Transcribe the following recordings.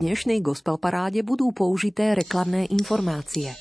dnešnej gospel paráde budú použité reklamné informácie.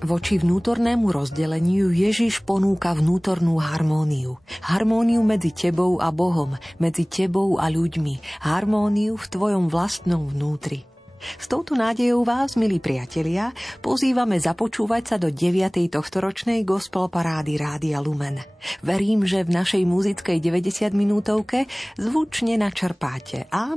Voči vnútornému rozdeleniu Ježiš ponúka vnútornú harmóniu. Harmóniu medzi tebou a Bohom, medzi tebou a ľuďmi. Harmóniu v tvojom vlastnom vnútri. S touto nádejou vás, milí priatelia, pozývame započúvať sa do 9. tohtoročnej gospel parády Rádia Lumen. Verím, že v našej muzickej 90 minútovke zvučne načerpáte a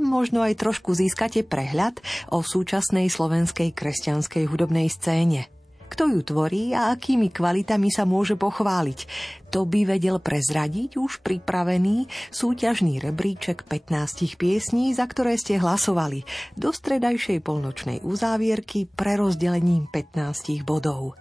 možno aj trošku získate prehľad o súčasnej slovenskej kresťanskej hudobnej scéne kto ju tvorí a akými kvalitami sa môže pochváliť. To by vedel prezradiť už pripravený súťažný rebríček 15 piesní, za ktoré ste hlasovali do stredajšej polnočnej uzávierky prerozdelením 15 bodov.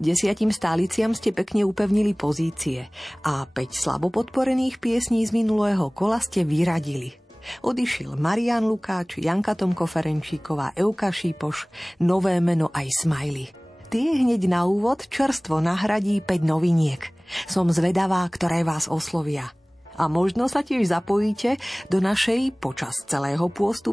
Desiatim stáliciam ste pekne upevnili pozície a 5 slabo podporených piesní z minulého kola ste vyradili. Odišiel Marian Lukáč, Janka Tomko Ferenčíková, Euka Šípoš, nové meno aj Smiley tie hneď na úvod čerstvo nahradí 5 noviniek. Som zvedavá, ktoré vás oslovia. A možno sa tiež zapojíte do našej počas celého pôstu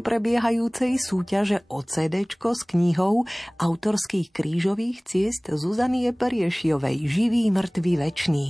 prebiehajúcej súťaže o CD s knihou autorských krížových ciest Zuzany Eperiešiovej Živý, mŕtvý, večný.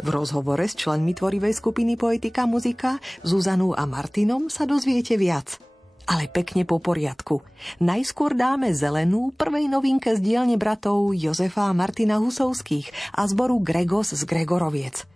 V rozhovore s členmi tvorivej skupiny Poetika muzika Zuzanu a Martinom sa dozviete viac – ale pekne po poriadku. Najskôr dáme zelenú prvej novinke z dielne bratov Jozefa a Martina Husovských a zboru Gregos z Gregoroviec.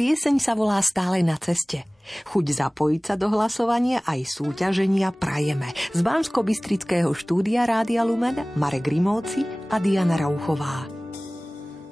Pieseň sa volá Stále na ceste. Chuť zapojiť sa do hlasovania aj súťaženia prajeme. Z Bansko-Bystrického štúdia Rádia Lumen Marek Grimovci a Diana Rauchová.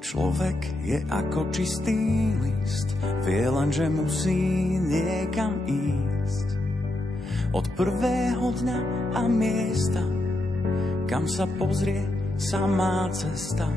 Človek je ako čistý list, vie len, že musí niekam ísť od prvého dňa a miesta, kam sa pozrie samá cesta.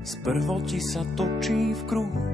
Sprvo ti sa točí v kruhu,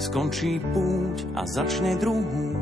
skončí púť a začne druhú.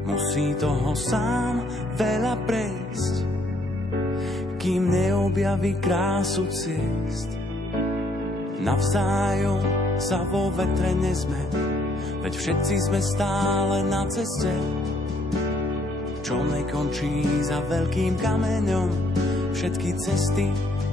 Musí toho sám veľa prejsť, kým neobjaví krásu ciest. Navzájom sa vo vetre nezme, veď všetci sme stále na ceste čo nekončí za veľkým kameňom. Všetky cesty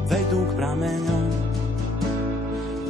vedú k prameňom.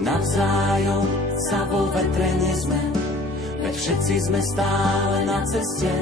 Navzájom sa vo vetre nezme, veď všetci sme stále na ceste.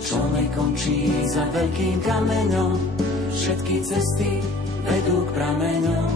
Čo nekončí za veľkým kameňom, všetky cesty vedú k prameňom.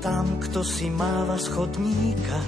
Tam, kto si máva schodníka,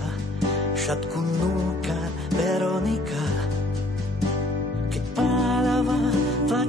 šatku núka Veronika,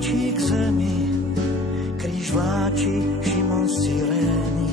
tlačí k zemi, kríž vláči Šimon sirény.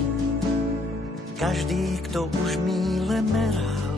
Každý, kto už míle meral,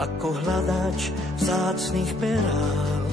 ako hľadač vzácných perál,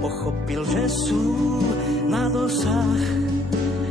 pochopil, že sú na dosah,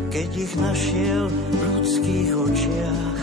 keď ich našiel v ľudských očiach.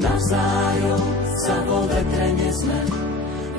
Navzájom sa vo vetre nezme,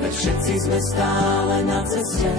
veď všetci sme stále na ceste,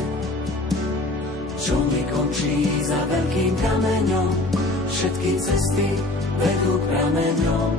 čo nekončí za veľkým kameňom. Všetky cesty vedú k prameňom.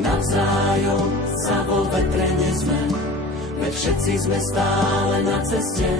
Navzájom sa vo vetre nezme, veď všetci sme stále na ceste.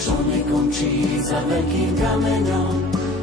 Čo nekončí za veľkým kameňom,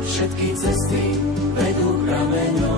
všetky cesty vedú k prameňom.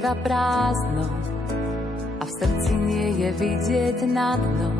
Býva prázdno a v srdci nie je vidieť na dno.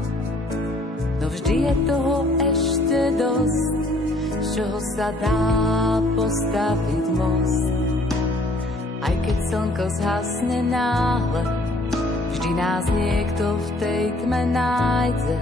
No vždy je toho ešte dosť, z čoho sa dá postaviť most. Aj keď slnko zhasne náhle, vždy nás niekto v tej tme nájde.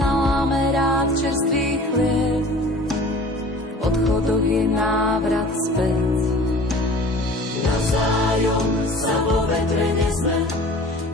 Naláme rád čerstvý chlieb, v je návrat späť navzájom sa vo vetre nezme,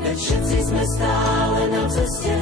veď všetci sme stále na ceste,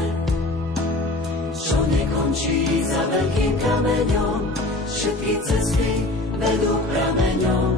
čo nekončí za veľkým kameňom, všetky cesty vedú prameňom.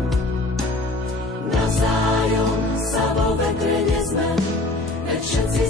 Navzájom sa vo vetre nezme,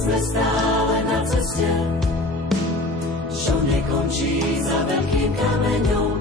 sme stále na ceste, čo nekončí za veľkým kameňom.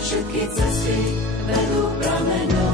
Všetky cesty vedú prameňom.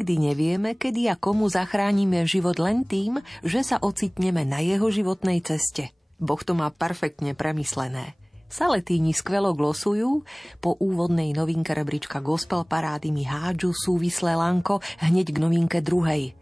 Nikdy nevieme, kedy a komu zachránime život len tým, že sa ocitneme na jeho životnej ceste. Boh to má perfektne premyslené. Saletíni skvelo glosujú, po úvodnej novinke rebríčka gospel parády mi hádžu súvislé lanko hneď k novinke druhej –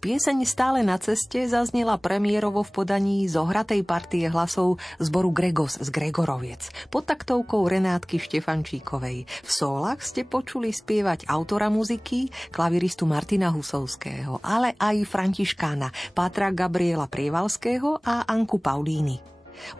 Pieseň stále na ceste zaznela premiérovo v podaní zohratej partie hlasov zboru Gregos z Gregoroviec pod taktovkou Renátky Štefančíkovej. V sólach ste počuli spievať autora muziky, klaviristu Martina Husovského, ale aj Františkána, Pátra Gabriela Prievalského a Anku Paulíny.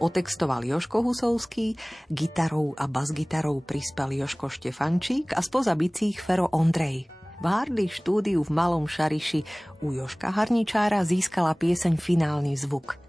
Otextoval Joško Husovský, gitarou a basgitarou prispel Joško Štefančík a spoza bicích Fero Ondrej. V Hardy štúdiu v Malom Šariši u Joška Harničára získala pieseň Finálny zvuk.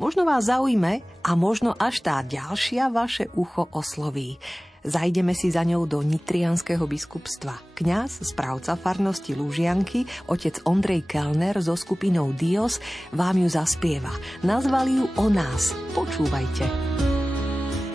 Možno vás zaujme a možno až tá ďalšia vaše ucho osloví. Zajdeme si za ňou do Nitrianského biskupstva. Kňaz, správca farnosti Lúžianky, otec Ondrej Kellner so skupinou Dios vám ju zaspieva. Nazvali ju O nás. Počúvajte.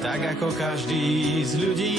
Tak ako každý z ľudí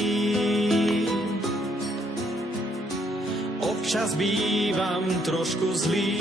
Občas bývam trošku zlý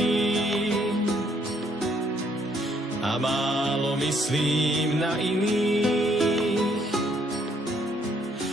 a málo myslím na iných.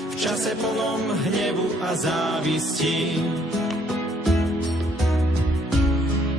V čase plnom hnevu a závisti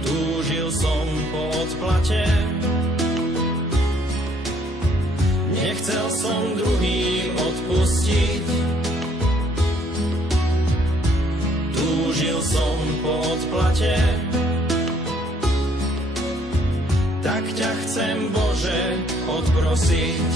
túžil som po odplate. Nechcel som druhým odpustiť túžil som po odplate. Tak ťa chcem, Bože, odprosiť.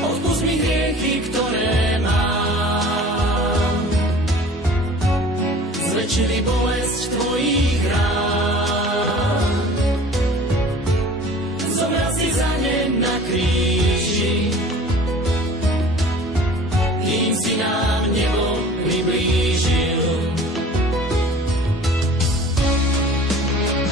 Odpust mi hriechy, ktoré mám. Zväčšili bolesť tvojich rán.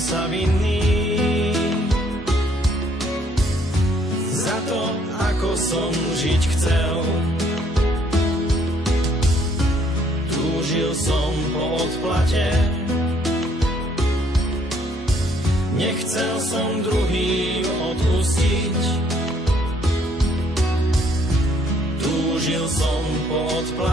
Som sa vinný.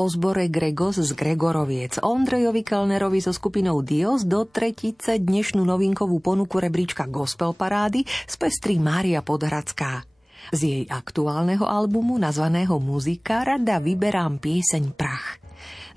Po zbore Gregos z Gregoroviec, Ondrejovi Kellnerovi so skupinou Dios do tretice dnešnú novinkovú ponuku rebríčka Gospel Parády spestrí Mária Podhradská. Z jej aktuálneho albumu nazvaného Muzika rada vyberám pieseň Prach.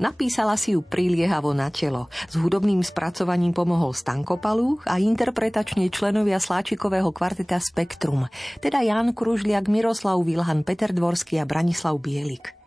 Napísala si ju priliehavo na telo. S hudobným spracovaním pomohol Stanko Palúch a interpretačne členovia sláčikového kvarteta Spektrum, teda Jan Kružliak, Miroslav Vilhan, Peter Dvorský a Branislav Bielik.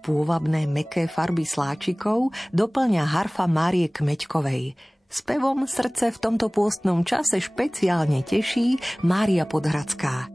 Pôvabné meké farby sláčikov doplňa harfa Márie Kmeďkovej. Spevom srdce v tomto pôstnom čase špeciálne teší Mária Podhradská.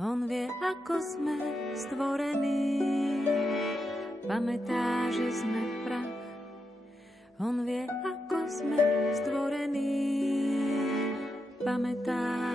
On vie, ako sme stvorení, pamätá, že sme prach. On vie, ako sme stvorení, pamätá.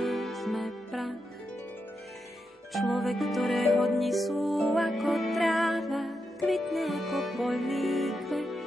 Človek, ktorého dni sú ako tráva, kvitne ako poľný kvet.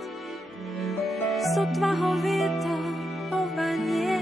Sotva ho vietor, ovanie,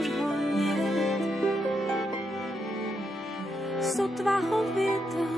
už ho nie. Sotva ho vietor,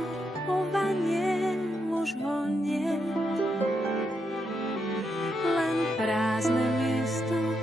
ovanie, už ho nie. Len prázdne miesto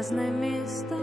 prázdne miesto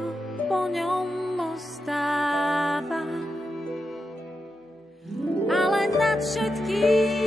po ňom ostáva. Ale nad všetkým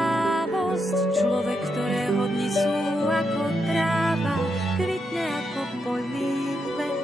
človek, ktorého dni sú ako tráva, kvitne ako kvet.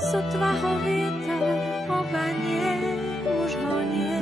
Sotva ho vietor obanie, už ho nie.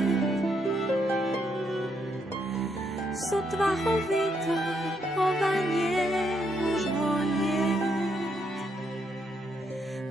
Sotva ho vietor obanie, už ho nie.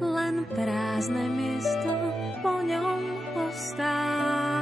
Len prázdne miesto po ňom ostáva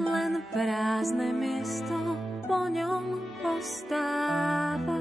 len prázdne miesto po ňom ostáva.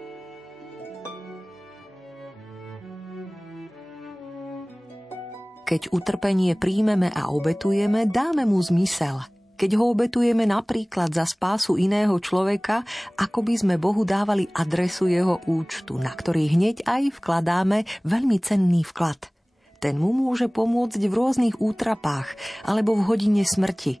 Keď utrpenie príjmeme a obetujeme, dáme mu zmysel. Keď ho obetujeme napríklad za spásu iného človeka, ako by sme Bohu dávali adresu jeho účtu, na ktorý hneď aj vkladáme veľmi cenný vklad. Ten mu môže pomôcť v rôznych útrapách alebo v hodine smrti.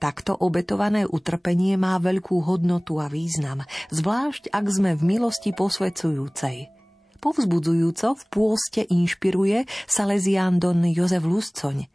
Takto obetované utrpenie má veľkú hodnotu a význam, zvlášť ak sme v milosti posvedzujúcej povzbudzujúco v pôste inšpiruje Salesián Don Jozef Luscoň.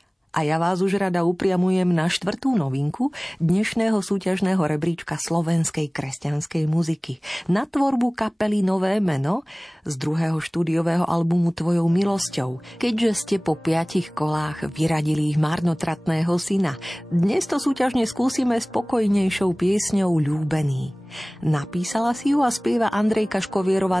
A ja vás už rada upriamujem na štvrtú novinku dnešného súťažného rebríčka slovenskej kresťanskej muziky. Na tvorbu kapely Nové meno z druhého štúdiového albumu Tvojou milosťou, keďže ste po piatich kolách vyradili ich marnotratného syna. Dnes to súťažne skúsime spokojnejšou piesňou Ľúbený. Napísala si ju a spieva Andrejka Škovierova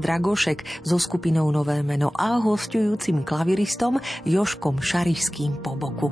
Dragošek so skupinou Nové meno a hostujúcim klaviristom Joškom Šarišským po boku.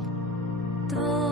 Tvoj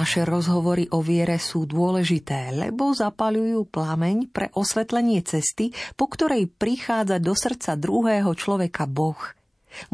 Naše rozhovory o viere sú dôležité, lebo zapalujú plameň pre osvetlenie cesty, po ktorej prichádza do srdca druhého človeka Boh –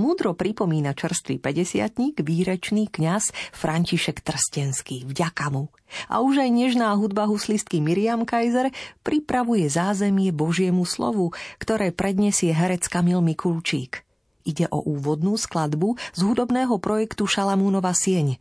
Múdro pripomína čerstvý 50 výrečný kňaz František Trstenský. Vďaka mu. A už aj nežná hudba huslistky Miriam Kaiser pripravuje zázemie Božiemu slovu, ktoré predniesie herec Kamil Mikulčík. Ide o úvodnú skladbu z hudobného projektu Šalamúnova sieň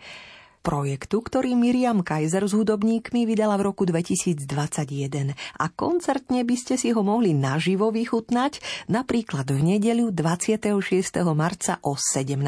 projektu, ktorý Miriam Kaiser s hudobníkmi vydala v roku 2021 a koncertne by ste si ho mohli naživo vychutnať napríklad v nedeľu 26. marca o 17.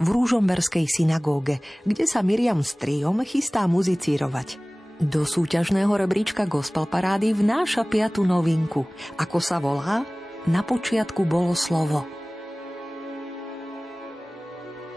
v Rúžomberskej synagóge, kde sa Miriam s triom chystá muzicírovať. Do súťažného rebríčka Gospel Parády vnáša piatu novinku. Ako sa volá? Na počiatku bolo slovo.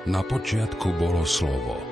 Na počiatku bolo slovo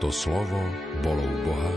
to slovo bolo u Boha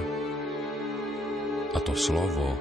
a to slovo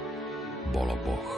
bolo Boh.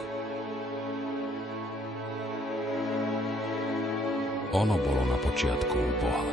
Ono bolo na počiatku u Boha.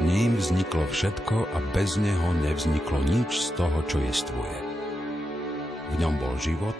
Ním vzniklo všetko a bez neho nevzniklo nič z toho, čo jestvuje. V ňom bol život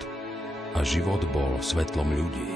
a život bol svetlom ľudí.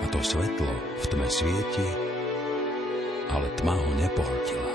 A to svetlo v tme svieti ale tma ho nepohltila.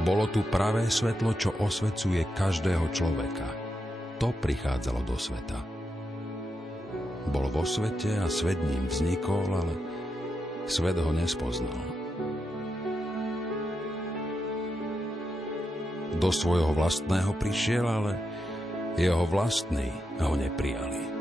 Bolo tu pravé svetlo, čo osvecuje každého človeka. To prichádzalo do sveta. Bol vo svete a svet ním vznikol, ale svet ho nespoznal. Do svojho vlastného prišiel, ale jeho vlastní ho neprijali.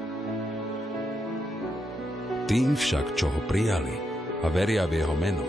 Tým však, čo ho prijali a veria v jeho meno,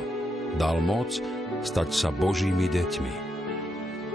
dal moc stať sa Božími deťmi.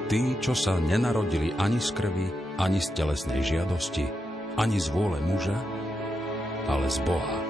Tí, čo sa nenarodili ani z krvi, ani z telesnej žiadosti, ani z vôle muža, ale z Boha.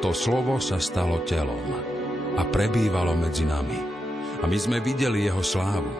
To slovo sa stalo telom a prebývalo medzi nami. A my sme videli jeho slávu.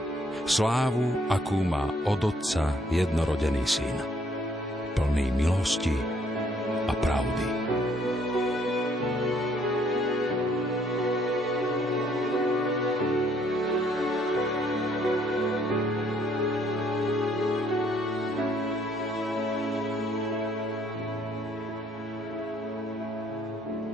Slávu, akú má od Otca jednorodený syn. Plný milosti a pravdy.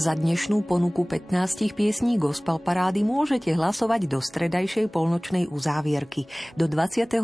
Za dnešnú ponuku 15 piesní gospel parády môžete hlasovať do stredajšej polnočnej uzávierky do 22.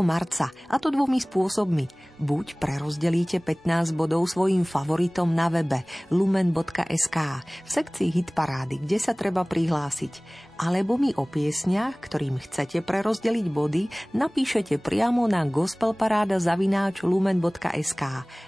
marca, a to dvomi spôsobmi. Buď prerozdelíte 15 bodov svojim favoritom na webe lumen.sk v sekcii hit parády, kde sa treba prihlásiť, alebo mi o piesniach, ktorým chcete prerozdeliť body, napíšete priamo na gospelparáda.lumen.sk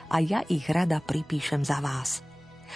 a ja ich rada pripíšem za vás.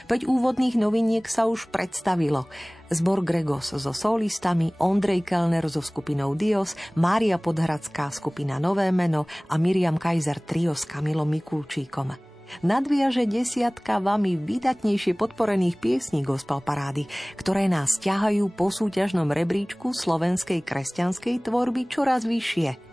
5 úvodných noviniek sa už predstavilo. Zbor Gregos so solistami, Ondrej Kellner so skupinou Dios, Mária Podhradská skupina Nové meno a Miriam Kaiser trio s Kamilom Mikulčíkom. nadviaže desiatka vami vydatnejšie podporených piesní gospel parády, ktoré nás ťahajú po súťažnom rebríčku slovenskej kresťanskej tvorby čoraz vyššie.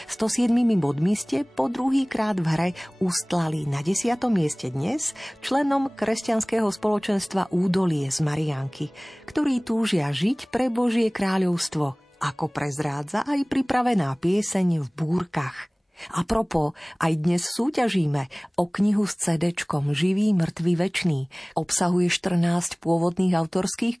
107 bodmi ste po druhý krát v hre ustlali na 10. mieste dnes členom kresťanského spoločenstva Údolie z Marianky, ktorí túžia žiť pre Božie kráľovstvo, ako prezrádza aj pripravená pieseň v búrkach. A propo, aj dnes súťažíme o knihu s cd Živý, mŕtvý, večný. Obsahuje 14 pôvodných autorských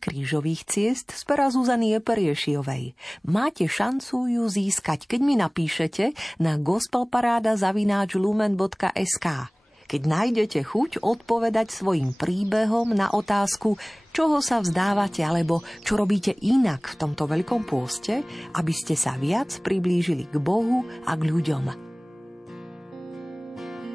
krížových ciest z pera Zuzany Eperiešiovej. Máte šancu ju získať, keď mi napíšete na gospelparáda.lumen.sk keď nájdete chuť odpovedať svojim príbehom na otázku, čoho sa vzdávate alebo čo robíte inak v tomto veľkom pôste, aby ste sa viac priblížili k Bohu a k ľuďom.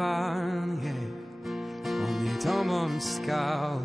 Pán je, on je domom skal,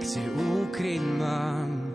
kde ukryť mám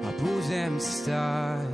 a budem stať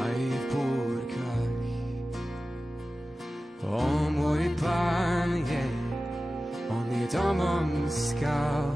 aj v búrkach. O môj pán je, on je domom skal,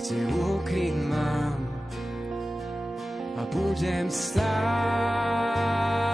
kde ukryť mám a budem stáť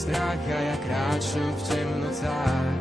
strach, a ja kráčam v temnotách.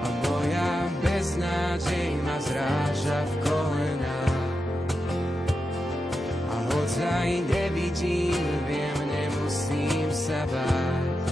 A moja beznádej ma zráža v kolenách. A hoď aj nevidím, viem, nemusím sa báť.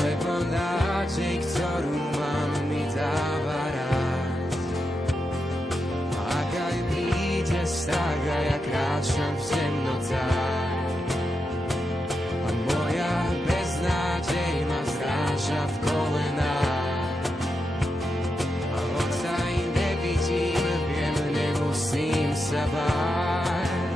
Lebo nádej, ktorú mám, mi dáva rád. A ak aj príde strach, a ja kráčam v temnotách.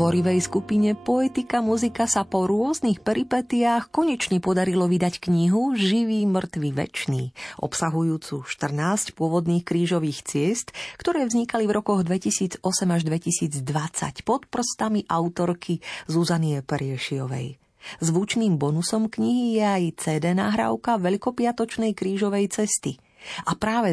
Tvorivej skupine Poetika muzika sa po rôznych peripetiách konečne podarilo vydať knihu Živý, mŕtvy, večný, obsahujúcu 14 pôvodných krížových ciest, ktoré vznikali v rokoch 2008 až 2020 pod prstami autorky Zuzanie Periešiovej. Zvučným bonusom knihy je aj CD nahrávka Veľkopiatočnej krížovej cesty – a práve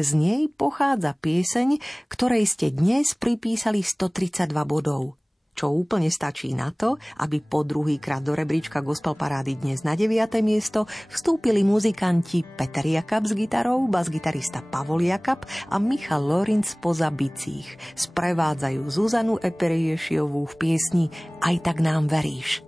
z nej pochádza pieseň, ktorej ste dnes pripísali 132 bodov čo úplne stačí na to, aby po druhý krát do rebríčka gospel parády dnes na 9. miesto vstúpili muzikanti Peter Jakab s gitarou, basgitarista Pavol Jakab a Michal Lorinc poza bicích. Sprevádzajú Zuzanu Eperiešiovú v piesni Aj tak nám veríš.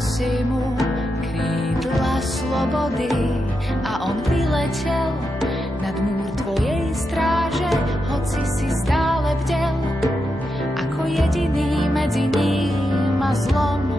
Si mu krídla slobody a on vyletel nad múr tvojej stráže, hoci si stále vdel, ako jediný medzi ním a zlom,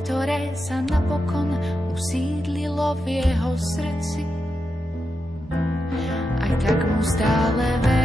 ktoré sa napokon usídlilo v jeho srdci. Aj tak mu stále verí.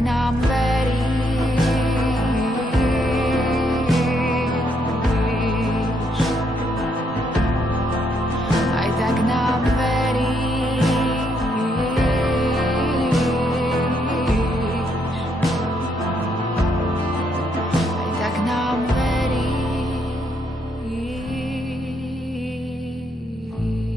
Nám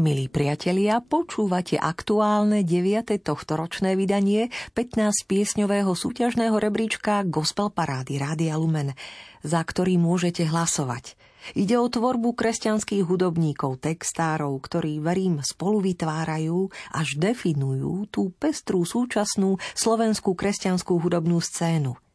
Milí priatelia, počúvate aktuálne 9. tohtoročné vydanie 15 piesňového súťažného rebríčka Gospel Parády Rádia Lumen, za ktorý môžete hlasovať. Ide o tvorbu kresťanských hudobníkov, textárov, ktorí, verím, spolu vytvárajú až definujú tú pestrú súčasnú slovenskú kresťanskú hudobnú scénu –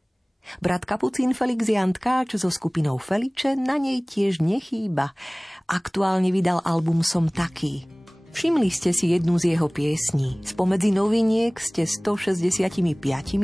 Brat Kapucín Felix Jan Tkáč so skupinou Feliče na nej tiež nechýba. Aktuálne vydal album Som taký. Všimli ste si jednu z jeho piesní. Spomedzi noviniek ste 165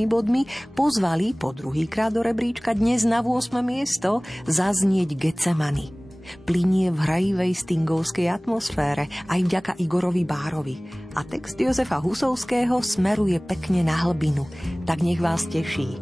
bodmi pozvali po druhýkrát do rebríčka dnes na 8. miesto zaznieť Getsemany. Plinie v hrajivej stingovskej atmosfére aj vďaka Igorovi Bárovi. A text Jozefa Husovského smeruje pekne na hlbinu. Tak nech vás teší.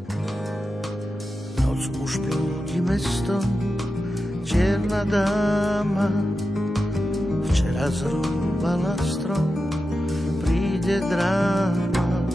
Noc už blúdi mesto, čierna dáma, včera zrúbala strom, príde dráma,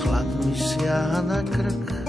chlad mi siaha na krk,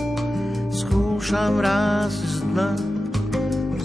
skúšam raz z dna,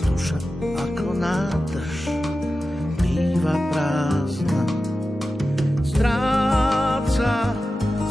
duša ako nádrž, býva prázdna. Stráca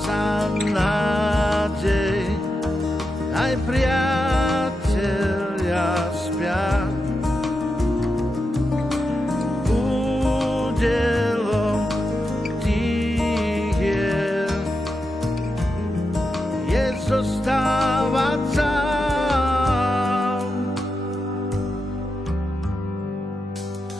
sa nádej,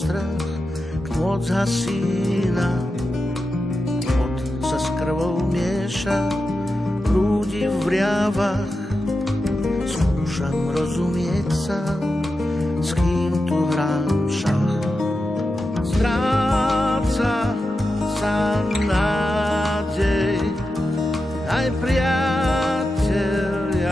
strach moc hasína,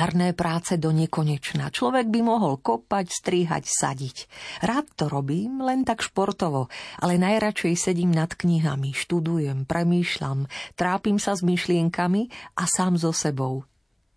Jarné práce do nekonečna. Človek by mohol kopať, strihať, sadiť. Rád to robím, len tak športovo, ale najradšej sedím nad knihami, študujem, premýšľam, trápim sa s myšlienkami a sám so sebou.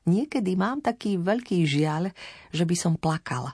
Niekedy mám taký veľký žiaľ, že by som plakala.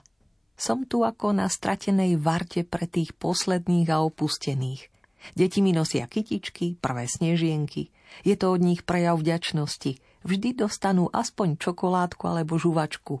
Som tu ako na stratenej varte pre tých posledných a opustených. Deti mi nosia kytičky, prvé snežienky. Je to od nich prejav vďačnosti – vždy dostanú aspoň čokoládku alebo žuvačku.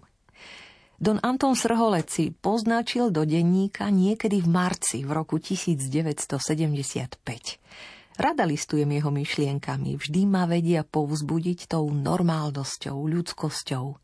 Don Anton Srholeci poznačil do denníka niekedy v marci v roku 1975. Rada listujem jeho myšlienkami, vždy ma vedia povzbudiť tou normálnosťou, ľudskosťou.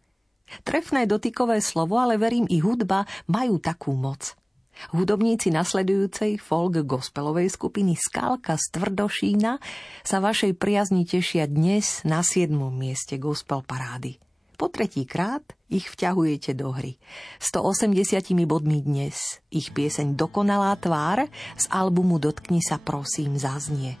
Trefné dotykové slovo, ale verím i hudba, majú takú moc – Hudobníci nasledujúcej folk gospelovej skupiny Skalka z Tvrdošína sa vašej priazni tešia dnes na 7. mieste gospel parády. Po tretíkrát ich vťahujete do hry. 180 bodmi dnes ich pieseň Dokonalá tvár z albumu Dotkni sa prosím zaznie.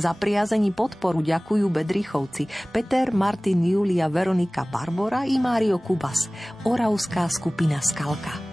Za priazení podporu ďakujú Bedrichovci, Peter, Martin, Julia, Veronika Barbora i Mário Kubas, oravská skupina Skalka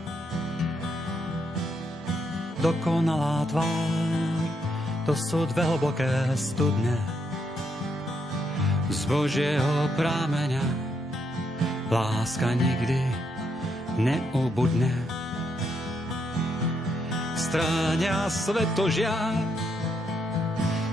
dokonalá tvár, to sú dve hlboké studne. Z Božieho prámeňa láska nikdy neubudne. Stráňa svetožiar,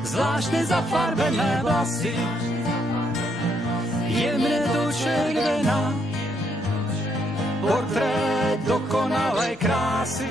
zvláštne zafarbené vlasy, jemne do červená, portrét dokonalej krásy.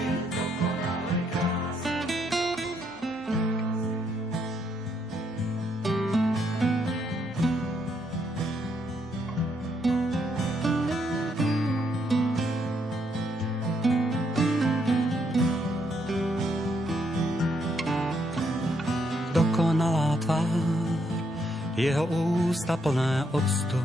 Jeho ústa plné octu.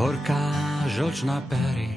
Horká žlčná pery,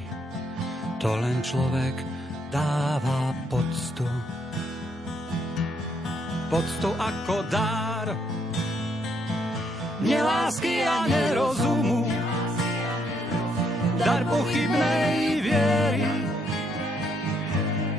to len človek dáva poctu. Poctu ako dár, nelásky a nerozumu, dar pochybnej viery,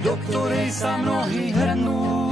do ktorej sa mnohí hrnú.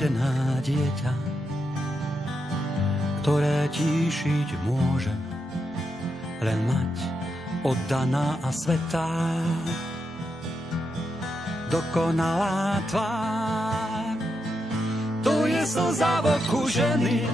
Narodená dieťa, ktoré tíšiť môže len mať oddaná a svetá. Dokonalá tvár, to je slza v oku ženy,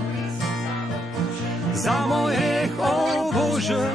za môj hriech, o Bože,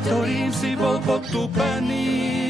ktorým si bol potupený.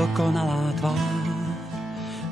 Dokonalá tvár,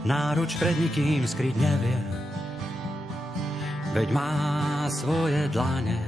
náruč pred nikým skryť nevie. Veď má svoje dlane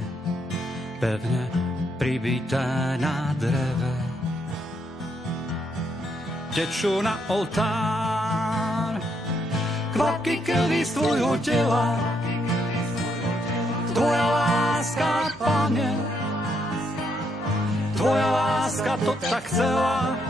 pevne pribité na dreve. Tečú na oltár kvapky krvi z tvojho tela. Tvoja láska, pane, tvoja láska to tak chcela.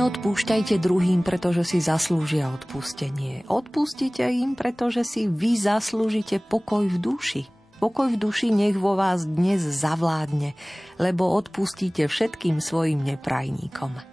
Neodpúšťajte druhým, pretože si zaslúžia odpustenie. Odpustite im, pretože si vy zaslúžite pokoj v duši. Pokoj v duši nech vo vás dnes zavládne, lebo odpustíte všetkým svojim neprajníkom.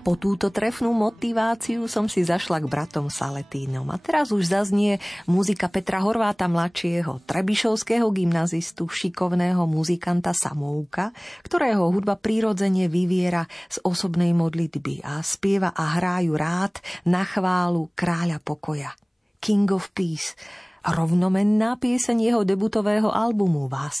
Po túto trefnú motiváciu som si zašla k bratom Saletínom a teraz už zaznie muzika Petra Horváta mladšieho, trebišovského gymnazistu, šikovného muzikanta Samouka, ktorého hudba prírodzene vyviera z osobnej modlitby a spieva a hrajú rád na chválu kráľa pokoja. King of Peace, Rovnomenná pieseň jeho debutového albumu vás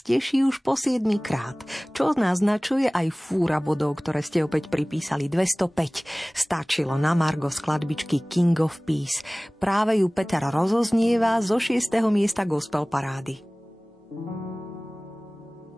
teší už po 7 krát, čo naznačuje aj fúra bodov, ktoré ste opäť pripísali 205. Stačilo na Margo skladbičky King of Peace. Práve ju Peter rozoznieva zo 6. miesta gospel parády.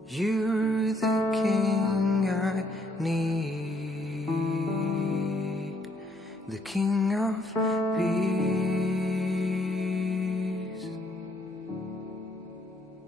You're the king I need, the king of peace.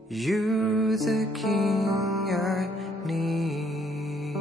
You're the king I need,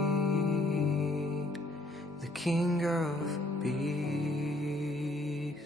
the king of peace.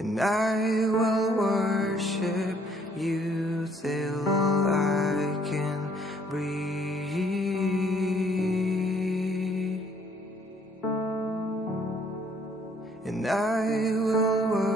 And I will worship you till I can breathe. And I will you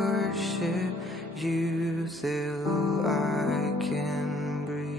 till I can breathe.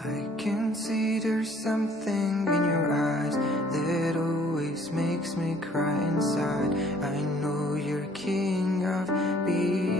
I can see there's something in your eyes that always makes me cry inside. I know you're king of peace.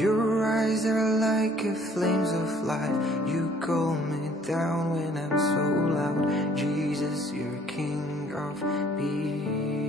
Your eyes are like flames of life. You calm me down when I'm so loud. Jesus, you're king of peace.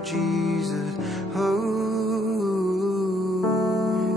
Jesus. Oh,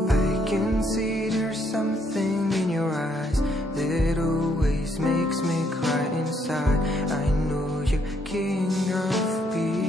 I can see there's something in your eyes that always makes me cry inside. I know you're king of peace.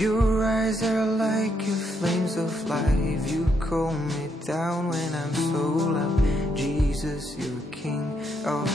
Your eyes are like your flames of life. You calm me down when I'm so low. Jesus, you're king of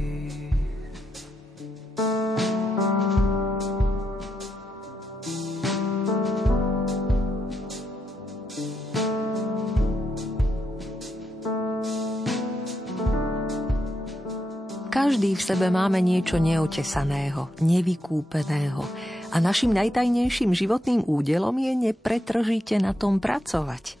sebe máme niečo neotesaného, nevykúpeného a našim najtajnejším životným údelom je nepretržite na tom pracovať.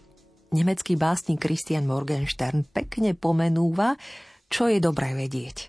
Nemecký básnik Christian Morgenstern pekne pomenúva, čo je dobré vedieť.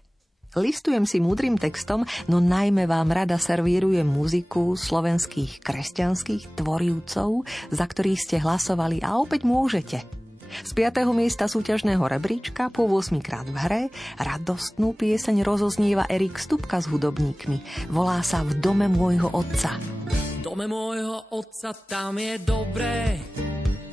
Listujem si múdrym textom, no najmä vám rada servírujem muziku slovenských kresťanských tvorivcov, za ktorých ste hlasovali a opäť môžete – z 5. miesta súťažného rebríčka po 8 krát v hre radostnú pieseň rozoznieva Erik Stupka s hudobníkmi. Volá sa V dome môjho otca. V dome môjho otca tam je dobré,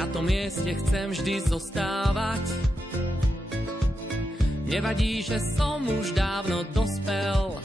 na tom mieste chcem vždy zostávať. Nevadí, že som už dávno dospel,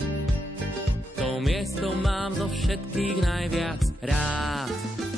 to miesto mám zo všetkých najviac rád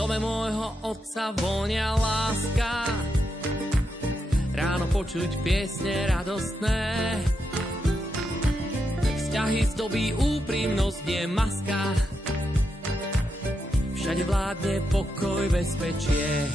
dome môjho otca vonia láska. Ráno počuť piesne radostné. Vzťahy zdobí úprimnosť, nie maska. Všade vládne pokoj, bezpečie.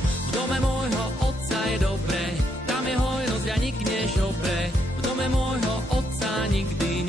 V dome môjho otca je dobre, tam je hojnosť a nik nežobre. V dome môjho otca nikdy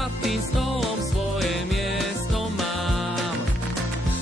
za bohatým stolom svoje miesto mám.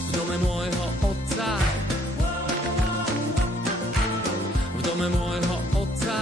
V dome môjho otca, v dome môjho otca,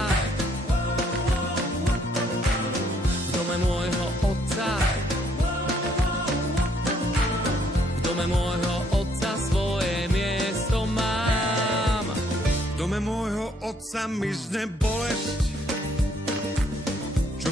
v dome môjho otca, v dome môjho otca svoje miesto mám. V dome môjho otca mi zne bolesť,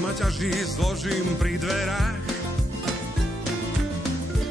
čo ma ťaží, zložím pri dverách.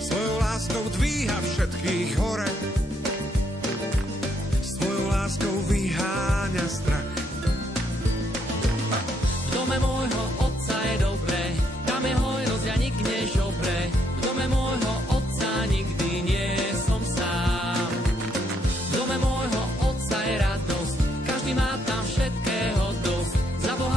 Svojou láskou dvíha všetkých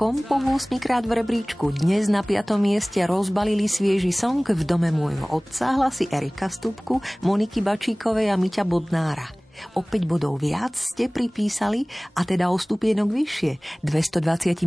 Krokom po 8 krát v rebríčku dnes na 5. mieste rozbalili svieži song v dome môjho otca hlasy Erika Stupku, Moniky Bačíkovej a Miťa Bodnára. O 5 bodov viac ste pripísali a teda o stupienok vyššie. 225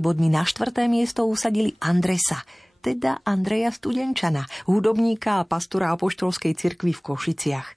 bodmi na štvrté miesto usadili Andresa, teda Andreja Studenčana, hudobníka a pastora apoštolskej cirkvi v Košiciach.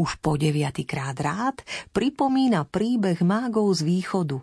Už po deviatý krát rád pripomína príbeh mágov z východu.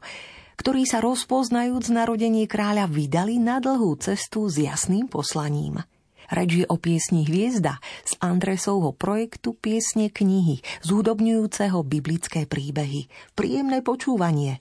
Ktorí sa rozpoznajúc narodenie kráľa vydali na dlhú cestu s jasným poslaním. Reč je o piesni Hviezda z Andresovho projektu Piesne knihy, zúdobňujúceho biblické príbehy. Príjemné počúvanie.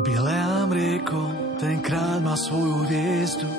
Bileám rieko, ten kráľ má svoju hviezdu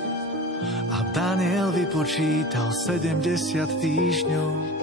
a Daniel vypočítal 70 týždňov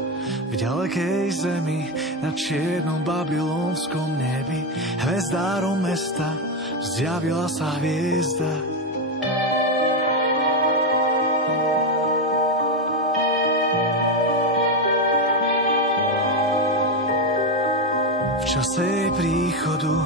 v ďalekej zemi na čiernom babylonskom nebi hvezdárom mesta zjavila sa hviezda. Čase jej príchodu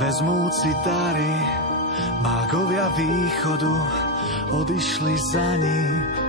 vezmúci dary mágovia východu odišli za ním.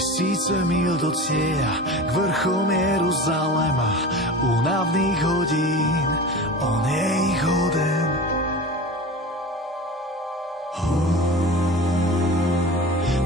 Tisíce mil do cieľa k vrchom Jeruzalema, únavných hodín, on je ich hoden.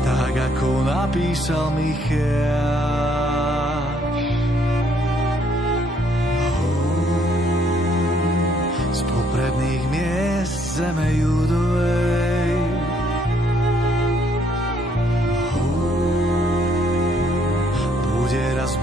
Tak ako napísal Michiaš. Z popredných miest zeme judovej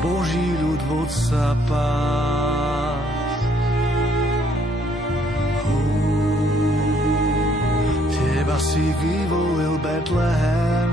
Boží ľud vodca pás. Teba si vyvolil Betlehem,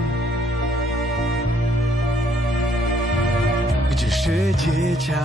kdeže je dieťa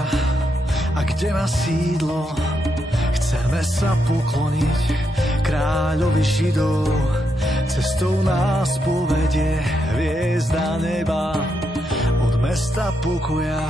a kde má sídlo. Chceme sa pokloniť kráľovi Židov, cestou nás povedie hviezda neba mesta pokoja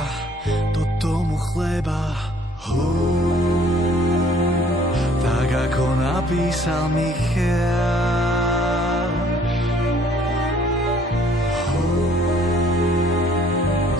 do tomu chleba. Hú, tak ako napísal Michal.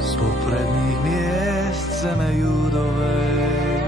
Z popredných miest zeme judovej.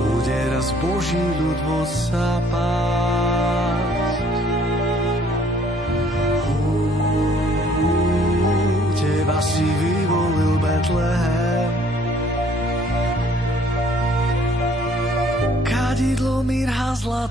Bude raz Boží ľud vodca pás.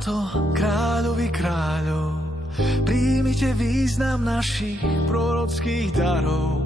Zlato, kráľovi kráľov, príjmite význam našich prorockých darov.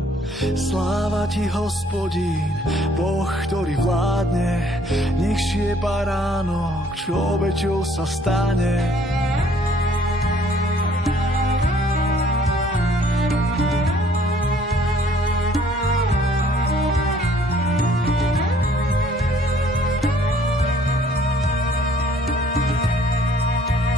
Sláva ti, hospodín, Boh, ktorý vládne, nech je baránok, čo obeťou sa stane.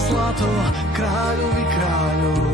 Zlato kráľovi kráľov.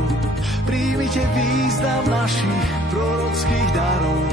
Príjmite význam našich prorockých darov.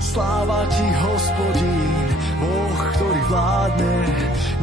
Sláva ti, hospodín, Boh, ktorý vládne.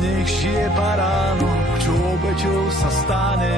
Nech žije baránok, čo obeťou sa stane.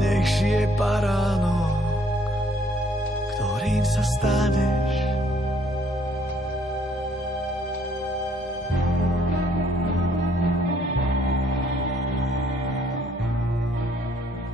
Nech žije baránok, ktorým sa staneš.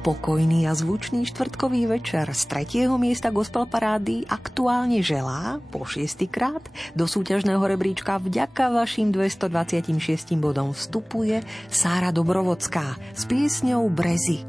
Pokojný a zvučný štvrtkový večer z tretieho miesta gospel parády aktuálne želá po šiestýkrát do súťažného rebríčka vďaka vašim 226 bodom vstupuje Sára Dobrovocká s piesňou Brezy.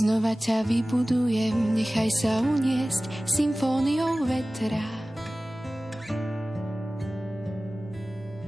Znova ťa vybudujem, nechaj sa uniesť symfóniou vetra.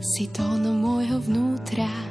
Si tónom môjho vnútra,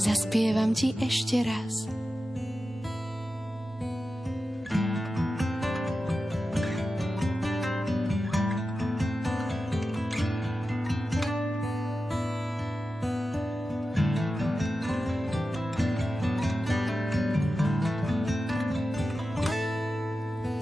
zaspievam ti ešte raz.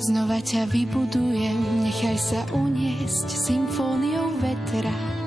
Znova ťa vybudujem, nechaj sa uniesť symfóniou vetra.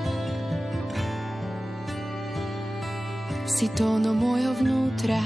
Si tóno môjho vnútra.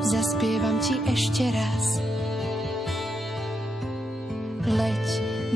Zaspievam ti ešte raz. Leď,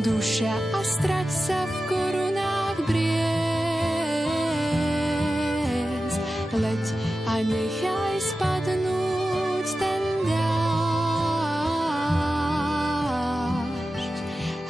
duša a strať sa v korunách briez. Leď a nechaj spadnúť ten dážď.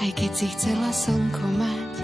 Aj keď si chcela slnko mať,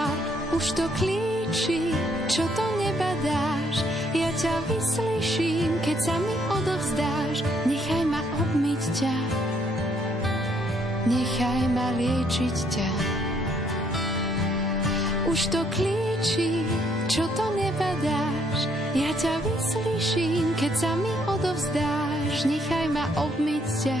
Už to klíči, čo to nebadáš. Ja ťa vyslyším, keď sa mi odovzdáš. Nechaj ma obmyť ťa,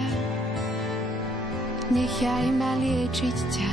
nechaj ma liečiť ťa.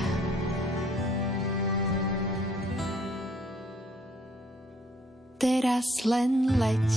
Teraz len leď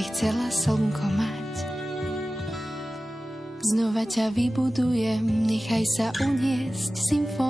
si chcela slnko mať, znova ťa vybudujem, nechaj sa uniesť symfóniou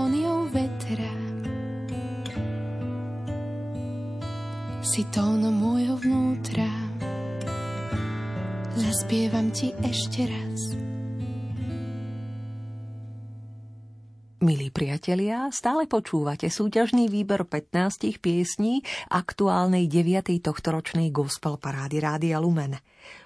priatelia, stále počúvate súťažný výber 15 piesní aktuálnej 9. tohtoročnej gospel parády Rádia Lumen.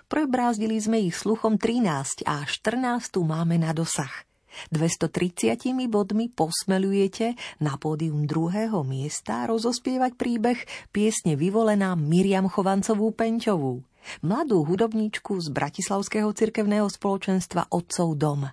Prebrázdili sme ich sluchom 13 a 14 máme na dosah. 230 bodmi posmelujete na pódium druhého miesta rozospievať príbeh piesne vyvolená Miriam Chovancovú Penťovú, mladú hudobníčku z Bratislavského cirkevného spoločenstva Otcov dom.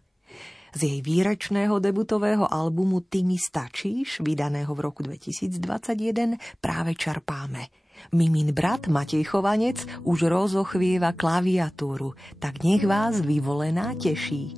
Z jej výrečného debutového albumu Ty mi stačíš, vydaného v roku 2021, práve čarpáme. Mimin brat Matej Chovanec už rozochvieva klaviatúru, tak nech vás vyvolená teší.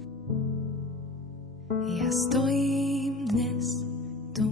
Ja stojím dnes tu,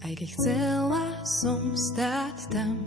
aj keď chcela som stáť tam.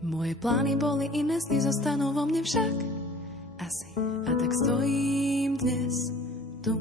Moje plány boli iné, sny zostanú vo mne však asi. A tak stojím dnes tu.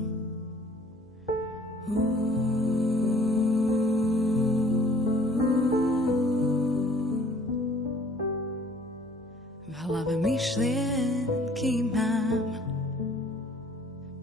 V hlave myšlienky mám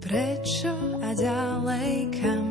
Prečo a ďalej kam?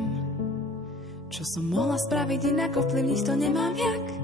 Čo som mohla spraviť inak, ovplyvniť to nemám jak?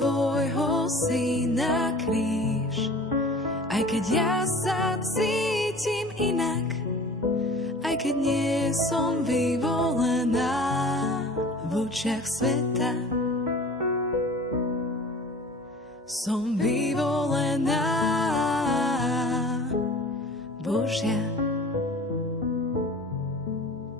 Tvojho syna kríž. Aj keď ja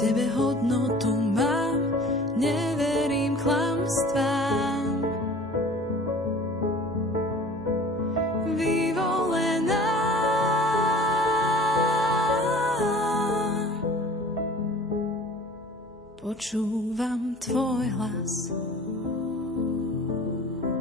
tebe hodnotu mám, neverím klamstvám. Vyvolená Počúvam tvoj hlas,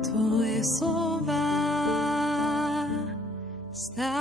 tvoje slova stále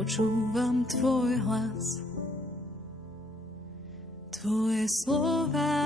Počúvam tvoj hlas, tvoje slova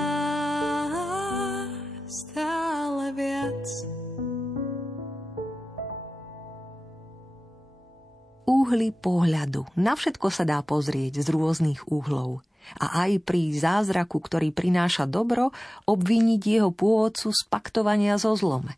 stále viac. Úhly pohľadu. Na všetko sa dá pozrieť z rôznych úhlov. A aj pri zázraku, ktorý prináša dobro, obviniť jeho pôvodcu z paktovania so zlom.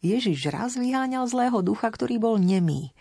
Ježiš raz vyháňal zlého ducha, ktorý bol nemý.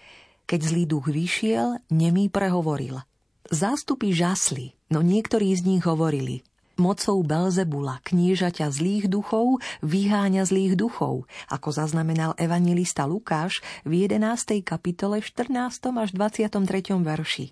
Keď zlý duch vyšiel, nemý prehovoril. Zástupy žasli, no niektorí z nich hovorili mocou Belzebula, kniežaťa zlých duchov, vyháňa zlých duchov, ako zaznamenal evangelista Lukáš v 11. kapitole 14. až 23. verši.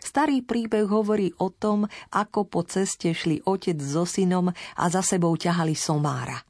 Starý príbeh hovorí o tom, ako po ceste šli otec so synom a za sebou ťahali somára.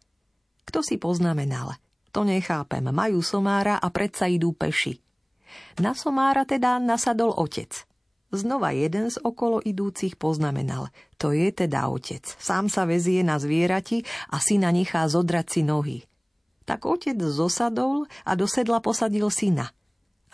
Kto si poznamenal? To nechápem. Majú somára a predsa idú peši. Na somára teda nasadol otec – Znova jeden z okolo idúcich poznamenal. To je teda otec. Sám sa vezie na zvierati a syna nechá zodrať si nohy. Tak otec zosadol a do sedla posadil syna.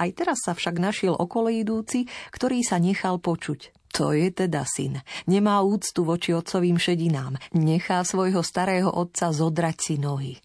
Aj teraz sa však našiel okolo idúci, ktorý sa nechal počuť. To je teda syn. Nemá úctu voči otcovým šedinám. Nechá svojho starého otca zodrať si nohy.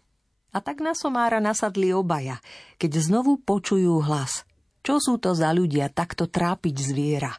A tak na somára nasadli obaja, keď znovu počujú hlas. Čo sú to za ľudia takto trápiť zviera?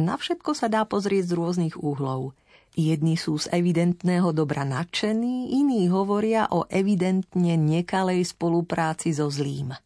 Na všetko sa dá pozrieť z rôznych úhlov. Jedni sú z evidentného dobra nadšení, iní hovoria o evidentne nekalej spolupráci so zlým.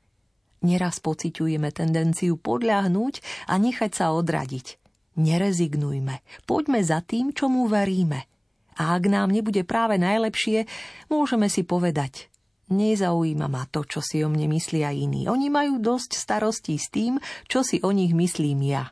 Neraz pociťujeme tendenciu podľahnúť a nechať sa odradiť. Nerezignujme, poďme za tým, čomu veríme. A ak nám nebude práve najlepšie, môžeme si povedať – Nezaujíma ma to, čo si o mne myslia iní. Oni majú dosť starostí s tým, čo si o nich myslím ja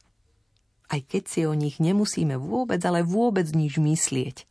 aj keď si o nich nemusíme vôbec, ale vôbec nič myslieť.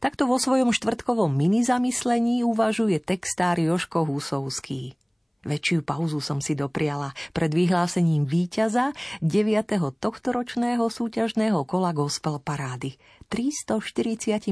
Takto vo svojom štvrtkovom mini zamyslení uvažuje textár Joško Husovský. Väčšiu pauzu som si dopriala pred vyhlásením víťaza 9. tohtoročného súťažného kola gospel parády. 345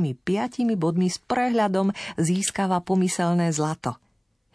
bodmi s prehľadom získava pomyselné zlato.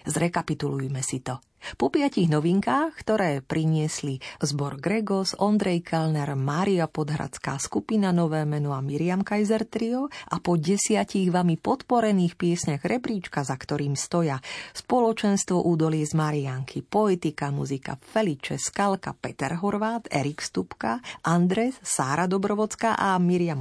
Zrekapitulujme si to – Po piatich novinkách, ktoré priniesli zbor Gregos, Ondrej Kellner, Mária Podhradská skupina Nové meno a Miriam Kaiser Trio a po desiatich vami podporených piesňach rebríčka, za ktorým stoja spoločenstvo údolie z Marianky, poetika, muzika Feliče, Skalka, Peter Horvát, Erik Stupka, Andres, Sára Dobrovodská a Miriam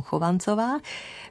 Chovancová,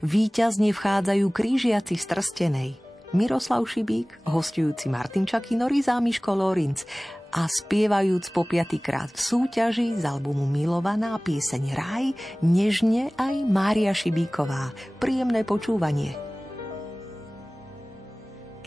víťazne vchádzajú krížiaci z Trstenej, Miroslav Šibík, hostujúci Martin Čakinori za Miško Lorinc a spievajúc po piatýkrát v súťaži z albumu Milovaná pieseň Raj, nežne aj Mária Šibíková. Príjemné počúvanie.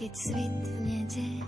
Keď svitne deň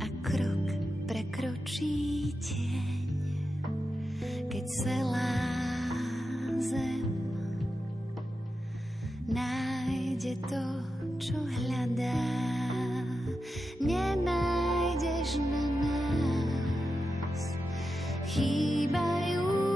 a krok prekročí tieň, keď celá zem nájde to, čo hľadá. Nenájdeš na nás chýbajúci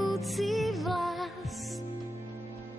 vlas,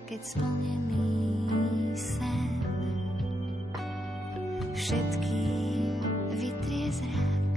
keď splnený sen všetkým vytrie zrak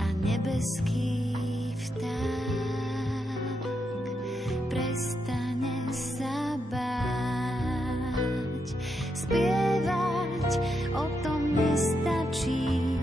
a nebeský vták prestane sa báť. Spievať o tom nestačí,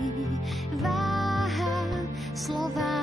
váha slova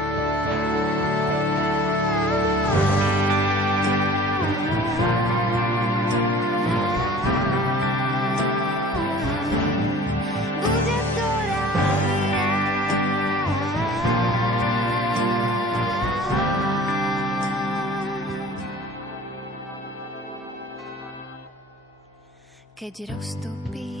Keď roztopíš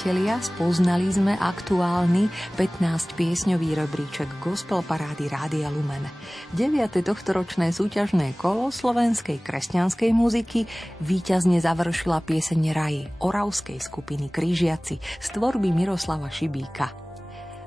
priatelia, spoznali sme aktuálny 15-piesňový rebríček Gospel Parády Rádia Lumen. 9. tohtoročné súťažné kolo slovenskej kresťanskej muziky víťazne završila pieseň Raji oravskej skupiny Krížiaci z tvorby Miroslava Šibíka.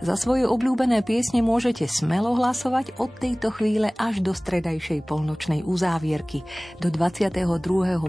Za svoje obľúbené piesne môžete smelo hlasovať od tejto chvíle až do stredajšej polnočnej uzávierky do 22.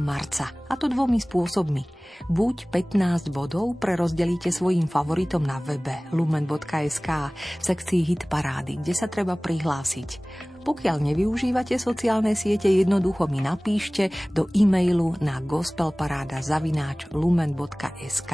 marca. A to dvomi spôsobmi. Buď 15 bodov prerozdelíte svojim favoritom na webe lumen.sk v sekcii Hit Parády, kde sa treba prihlásiť. Pokiaľ nevyužívate sociálne siete, jednoducho mi napíšte do e-mailu na gospelparada.lumen.sk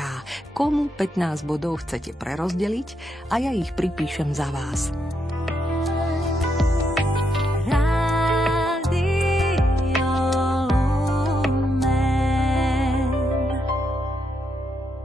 komu 15 bodov chcete prerozdeliť a ja ich pripíšem za vás.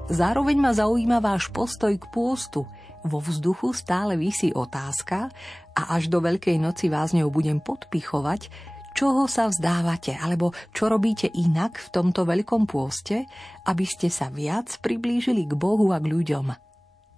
Zároveň ma zaujíma váš postoj k pôstu. Vo vzduchu stále vysí otázka a až do Veľkej noci vás ňou budem podpichovať, čoho sa vzdávate alebo čo robíte inak v tomto veľkom pôste, aby ste sa viac priblížili k Bohu a k ľuďom.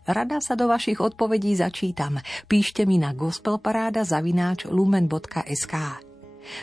Rada sa do vašich odpovedí začítam. Píšte mi na gospelparáda zavináč lumen.sk.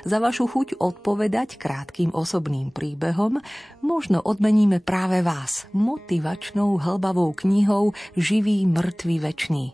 Za vašu chuť odpovedať krátkým osobným príbehom možno odmeníme práve vás motivačnou hlbavou knihou Živý, mŕtvý, večný.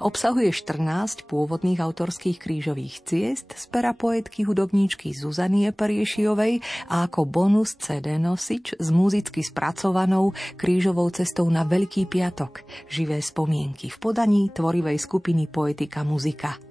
Obsahuje 14 pôvodných autorských krížových ciest z pera poetky hudobníčky Zuzanie Periešiovej a ako bonus CD nosič s muzicky spracovanou krížovou cestou na Veľký piatok. Živé spomienky v podaní tvorivej skupiny Poetika muzika.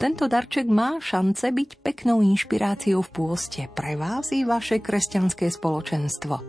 Tento darček má šance byť peknou inšpiráciou v pôste pre vás i vaše kresťanské spoločenstvo.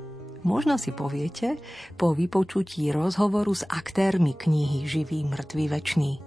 Možno si poviete po vypočutí rozhovoru s aktérmi knihy Živý, mŕtvý, večný.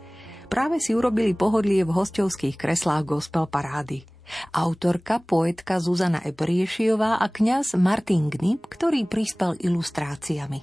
Práve si urobili pohodlie v hostovských kreslách gospel parády. Autorka, poetka Zuzana Ebriešiová a kňaz Martin Gnip, ktorý prispel ilustráciami.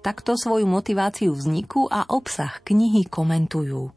Takto svoju motiváciu vzniku a obsah knihy komentujú.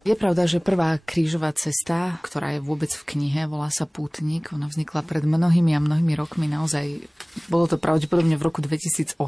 Je pravda, že prvá krížová cesta, ktorá je vôbec v knihe, volá sa Pútnik. Ona vznikla pred mnohými a mnohými rokmi. Naozaj bolo to pravdepodobne v roku 2008.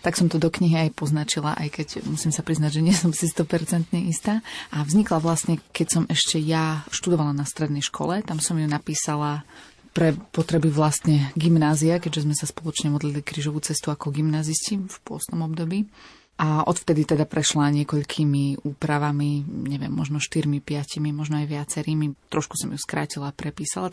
Tak som to do knihy aj poznačila, aj keď musím sa priznať, že nie som si 100% istá. A vznikla vlastne, keď som ešte ja študovala na strednej škole. Tam som ju napísala pre potreby vlastne gymnázia, keďže sme sa spoločne modlili krížovú cestu ako gymnázisti v pôstnom období. A odvtedy teda prešla niekoľkými úpravami, neviem, možno štyrmi, piatimi, možno aj viacerými. Trošku som ju skrátila a prepísala,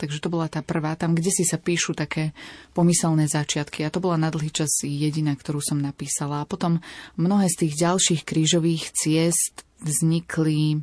takže to bola tá prvá, tam, kde si sa píšu také pomyselné začiatky. A to bola na dlhý čas jediná, ktorú som napísala. A potom mnohé z tých ďalších krížových ciest vznikli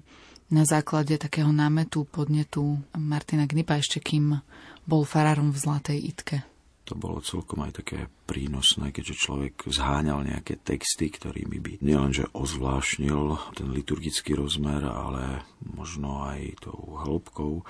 na základe takého námetu, podnetu Martina Gnipa, ešte kým bol farárom v Zlatej Itke to bolo celkom aj také prínosné, keďže človek zháňal nejaké texty, ktorými by nielenže ozvlášnil ten liturgický rozmer, ale možno aj tou hĺbkou,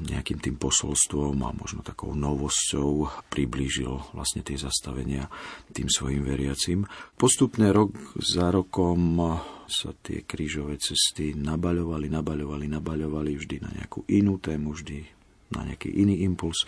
nejakým tým posolstvom a možno takou novosťou priblížil vlastne tie zastavenia tým svojim veriacim. Postupne rok za rokom sa tie krížové cesty nabaľovali, nabaľovali, nabaľovali vždy na nejakú inú tému, vždy na nejaký iný impuls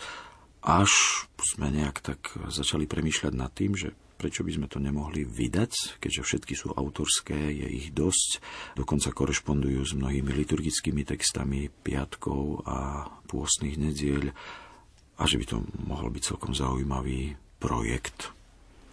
až sme nejak tak začali premýšľať nad tým, že prečo by sme to nemohli vydať, keďže všetky sú autorské, je ich dosť, dokonca korešpondujú s mnohými liturgickými textami piatkov a pôstnych nediel a že by to mohol byť celkom zaujímavý projekt.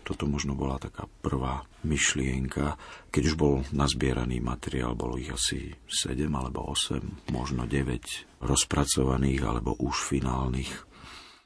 Toto možno bola taká prvá myšlienka, keď už bol nazbieraný materiál, bolo ich asi 7 alebo 8, možno 9 rozpracovaných alebo už finálnych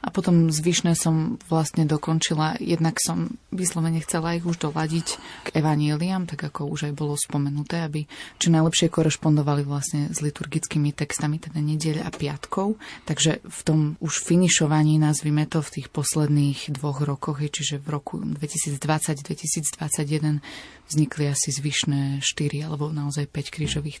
a potom zvyšné som vlastne dokončila, jednak som vyslovene chcela ich už doladiť k evaníliam, tak ako už aj bolo spomenuté, aby čo najlepšie korešpondovali vlastne s liturgickými textami, teda nedeľ a piatkov. Takže v tom už finišovaní, nazvime to, v tých posledných dvoch rokoch, čiže v roku 2020-2021 vznikli asi zvyšné 4 alebo naozaj 5 krížových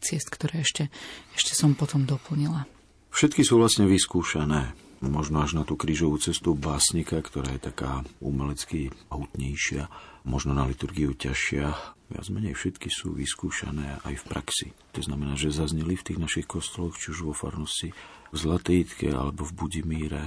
ciest, ktoré ešte, ešte som potom doplnila. Všetky sú vlastne vyskúšané možno až na tú krížovú cestu básnika, ktorá je taká umelecky hutnejšia, možno na liturgiu ťažšia. Viac menej všetky sú vyskúšané aj v praxi. To znamená, že zazneli v tých našich kostoloch, či už vo farnosti v Zlatejitke alebo v Budimíre,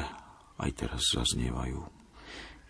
aj teraz zaznievajú.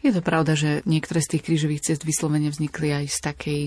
Je to pravda, že niektoré z tých krížových ciest vyslovene vznikli aj z takej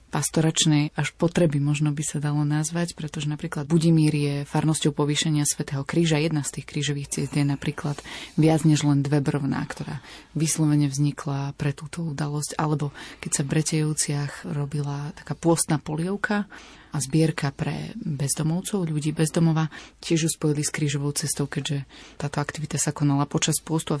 pastoračnej až potreby, možno by sa dalo nazvať, pretože napríklad Budimír je farnosťou povýšenia Svetého kríža. Jedna z tých krížových ciest je napríklad viac než len dve brvná, ktorá vyslovene vznikla pre túto udalosť. Alebo keď sa v Bretejovciach robila taká pôstna polievka, a zbierka pre bezdomovcov, ľudí bezdomova, tiež ju spojili s krížovou cestou, keďže táto aktivita sa konala počas postu a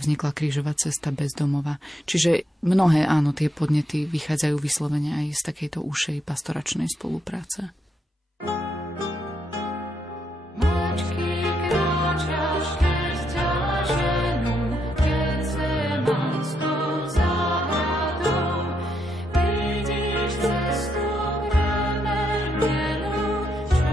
vznikla krížová cesta bezdomova. Čiže mnohé, áno, tie podnety vychádzajú vyslovene aj z takejto ušej pastoračnej spolupráce.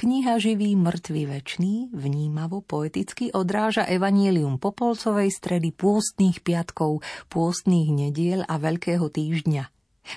Kniha Živý, mŕtvy, večný vnímavo poeticky odráža evanielium Popolcovej stredy pôstnych piatkov, pôstnych nediel a Veľkého týždňa.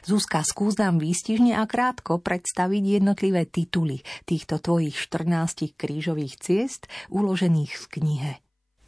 Zuzka, skús nám výstižne a krátko predstaviť jednotlivé tituly týchto tvojich 14 krížových ciest uložených v knihe.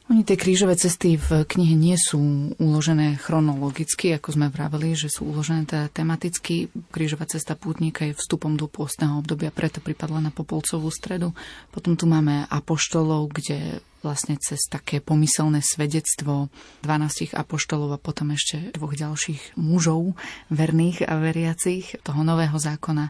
Oni tie krížové cesty v knihe nie sú uložené chronologicky, ako sme vraveli, že sú uložené teda tematicky. Krížová cesta pútnika je vstupom do pôstneho obdobia, preto pripadla na Popolcovú stredu. Potom tu máme apoštolov, kde vlastne cez také pomyselné svedectvo 12 apoštolov a potom ešte dvoch ďalších mužov, verných a veriacich toho nového zákona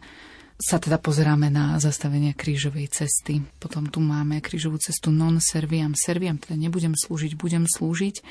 sa teda pozeráme na zastavenia krížovej cesty. Potom tu máme krížovú cestu non serviam serviam, teda nebudem slúžiť, budem slúžiť.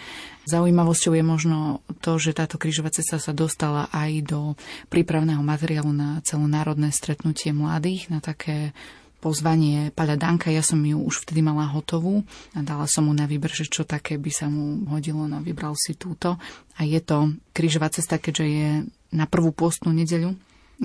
Zaujímavosťou je možno to, že táto krížová cesta sa dostala aj do prípravného materiálu na celonárodné stretnutie mladých, na také pozvanie Paľa Danka, ja som ju už vtedy mala hotovú a dala som mu na výber, že čo také by sa mu hodilo, no vybral si túto. A je to krížová cesta, keďže je na prvú postnú nedeľu,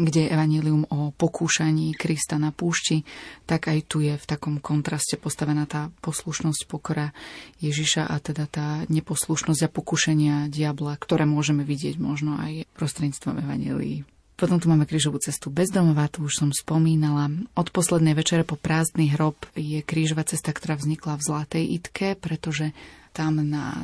kde je evanílium o pokúšaní Krista na púšti, tak aj tu je v takom kontraste postavená tá poslušnosť pokora Ježiša a teda tá neposlušnosť a pokúšania diabla, ktoré môžeme vidieť možno aj prostredníctvom evanílií. Potom tu máme krížovú cestu bezdomová, tu už som spomínala. Od poslednej večere po prázdny hrob je krížová cesta, ktorá vznikla v Zlatej Itke, pretože tam na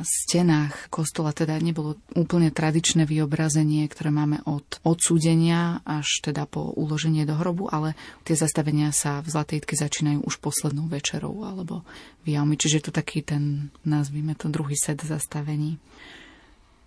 stenách kostola teda nebolo úplne tradičné vyobrazenie, ktoré máme od odsúdenia až teda po uloženie do hrobu, ale tie zastavenia sa v Zlatejtke začínajú už poslednou večerou alebo v Jaumi, čiže je to taký ten, nazvime to, druhý set zastavení.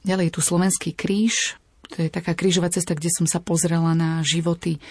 Ďalej je tu Slovenský kríž, to je taká krížová cesta, kde som sa pozrela na životy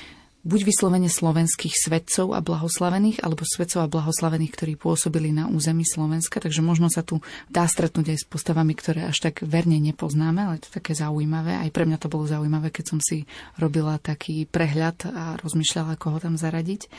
buď vyslovene slovenských svetcov a blahoslavených, alebo svetcov a blahoslavených, ktorí pôsobili na území Slovenska. Takže možno sa tu dá stretnúť aj s postavami, ktoré až tak verne nepoznáme, ale je to také zaujímavé. Aj pre mňa to bolo zaujímavé, keď som si robila taký prehľad a rozmýšľala, koho tam zaradiť.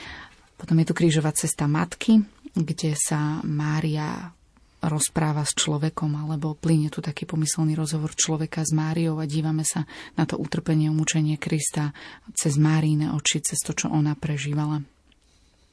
Potom je tu krížová cesta matky, kde sa Mária rozpráva s človekom, alebo plyne tu taký pomyselný rozhovor človeka s Máriou a dívame sa na to utrpenie, umúčenie Krista cez Máríne oči, cez to, čo ona prežívala.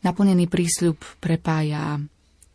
Naplnený prísľub prepája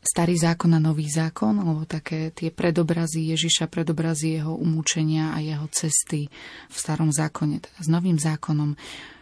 starý zákon a nový zákon, alebo také tie predobrazy Ježiša, predobrazy jeho umúčenia a jeho cesty v starom zákone, teda s novým zákonom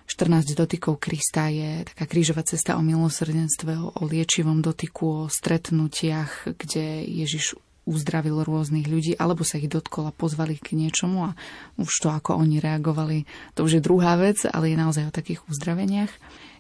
14 dotykov Krista je taká krížová cesta o milosrdenstve, o liečivom dotyku, o stretnutiach, kde Ježiš uzdravil rôznych ľudí, alebo sa ich dotkol a pozvali k niečomu a už to, ako oni reagovali, to už je druhá vec, ale je naozaj o takých uzdraveniach.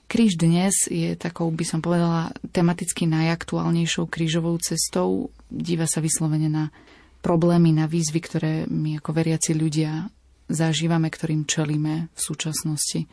Kríž dnes je takou, by som povedala, tematicky najaktuálnejšou krížovou cestou. Díva sa vyslovene na problémy, na výzvy, ktoré my ako veriaci ľudia zažívame, ktorým čelíme v súčasnosti.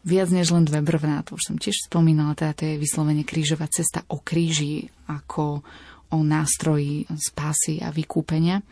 Viac než len dve brvná, to už som tiež spomínala, teda to je vyslovene krížová cesta o kríži ako o nástroji spásy a vykúpenia.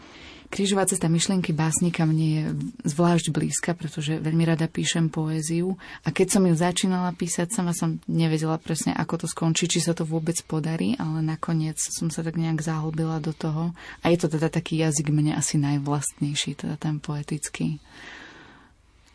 Krížová cesta myšlienky básnika mne je zvlášť blízka, pretože veľmi rada píšem poéziu a keď som ju začínala písať, sama som nevedela presne, ako to skončí, či sa to vôbec podarí, ale nakoniec som sa tak nejak zahlbila do toho a je to teda taký jazyk mne asi najvlastnejší, teda ten poetický.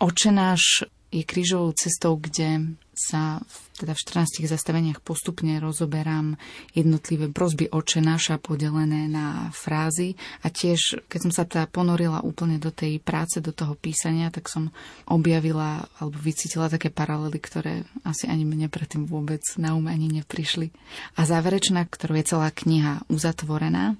Očenáš je krížovou cestou, kde sa v, teda v 14 zastaveniach postupne rozoberám jednotlivé prosby oče naša podelené na frázy a tiež, keď som sa teda ponorila úplne do tej práce, do toho písania, tak som objavila alebo vycítila také paralely, ktoré asi ani mne predtým vôbec na um ani neprišli. A záverečná, ktorú je celá kniha uzatvorená,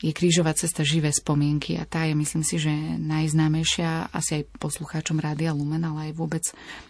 je krížová cesta živé spomienky a tá je, myslím si, že najznámejšia asi aj poslucháčom Rádia Lumen, ale aj vôbec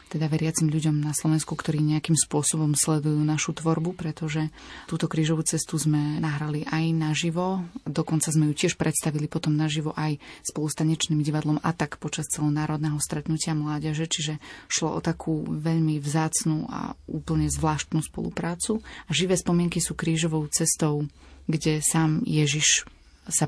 teda veriacim ľuďom na Slovensku, ktorí nejakým spôsobom sledujú našu tvorbu, pretože túto krížovú cestu sme nahrali aj naživo, dokonca sme ju tiež predstavili potom naživo aj spolu s tanečným divadlom a tak počas celonárodného stretnutia mládeže, čiže šlo o takú veľmi vzácnú a úplne zvláštnu spoluprácu. A živé spomienky sú krížovou cestou, kde sám Ježiš sa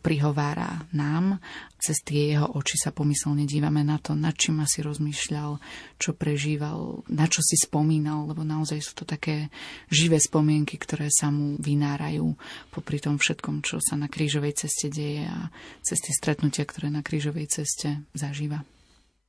prihovára nám. Cez tie jeho oči sa pomyselne dívame na to, nad čím asi rozmýšľal, čo prežíval, na čo si spomínal, lebo naozaj sú to také živé spomienky, ktoré sa mu vynárajú popri tom všetkom, čo sa na krížovej ceste deje a cez tie stretnutia, ktoré na krížovej ceste zažíva.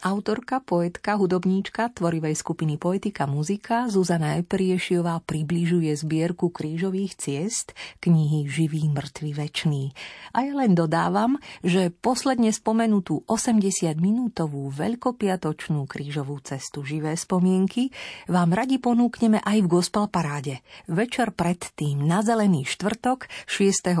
Autorka, poetka, hudobníčka tvorivej skupiny Poetika muzika Zuzana Epriešiová približuje zbierku krížových ciest knihy Živý, mŕtvy, večný. A ja len dodávam, že posledne spomenutú 80-minútovú veľkopiatočnú krížovú cestu Živé spomienky vám radi ponúkneme aj v Gospel Paráde. Večer predtým na Zelený štvrtok 6.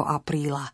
apríla.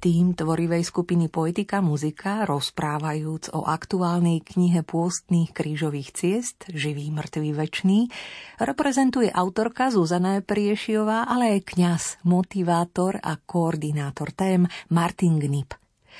Tým tvorivej skupiny Poetika muzika, rozprávajúc o aktuálnej knihe pôstnych krížových ciest Živý, mŕtvý, večný, reprezentuje autorka Zuzana Priešiová, ale aj kňaz, motivátor a koordinátor tém Martin Gnip.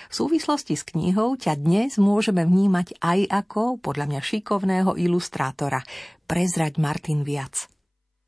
V súvislosti s knihou ťa dnes môžeme vnímať aj ako, podľa mňa, šikovného ilustrátora. Prezrať Martin viac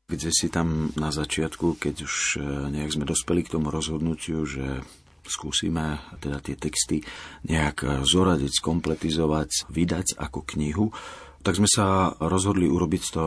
kde si tam na začiatku, keď už eh, nejak sme dospeli k tomu rozhodnutiu, že skúsime teda tie texty nejak zoradiť, skompletizovať, vydať ako knihu, tak sme sa rozhodli urobiť to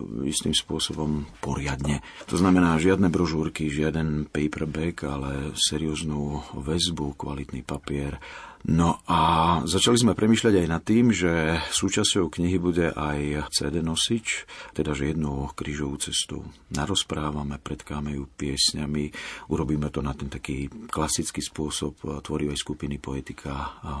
istým spôsobom poriadne. To znamená žiadne brožúrky, žiaden paperback, ale serióznu väzbu, kvalitný papier, No a začali sme premyšľať aj nad tým, že súčasťou knihy bude aj CD nosič, teda že jednu krížovú cestu narozprávame, predkáme ju piesňami, urobíme to na ten taký klasický spôsob tvorivej skupiny poetika a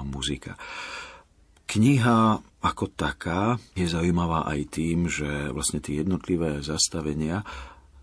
muzika. Kniha ako taká je zaujímavá aj tým, že vlastne tie jednotlivé zastavenia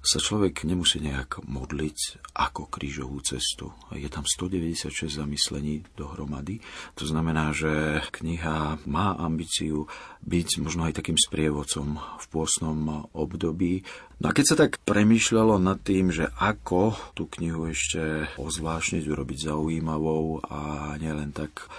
sa človek nemusí nejak modliť ako krížovú cestu. Je tam 196 zamyslení dohromady. To znamená, že kniha má ambíciu byť možno aj takým sprievodcom v pôsnom období. No a keď sa tak premýšľalo nad tým, že ako tú knihu ešte ozvláštniť, urobiť zaujímavou a nielen tak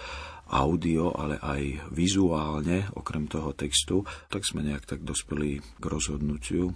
audio, ale aj vizuálne, okrem toho textu, tak sme nejak tak dospeli k rozhodnutiu,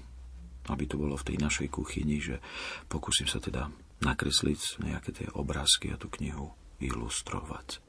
aby to bolo v tej našej kuchyni, že pokúsim sa teda nakresliť nejaké tie obrázky a tú knihu ilustrovať.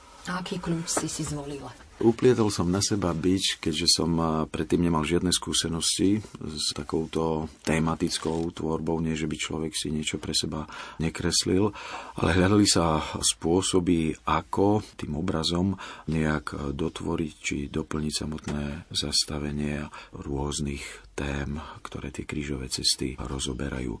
A aký kľúč si si zvolila? Uplietol som na seba byč, keďže som predtým nemal žiadne skúsenosti s takouto tematickou tvorbou, nie že by človek si niečo pre seba nekreslil, ale hľadali sa spôsoby, ako tým obrazom nejak dotvoriť či doplniť samotné zastavenie rôznych tém, ktoré tie krížové cesty rozoberajú.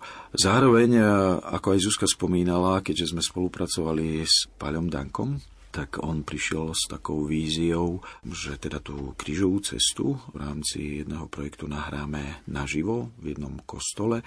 Zároveň, ako aj Zuzka spomínala, keďže sme spolupracovali s Paľom Dankom, tak on prišiel s takou víziou, že teda tú krížovú cestu v rámci jedného projektu nahráme naživo v jednom kostole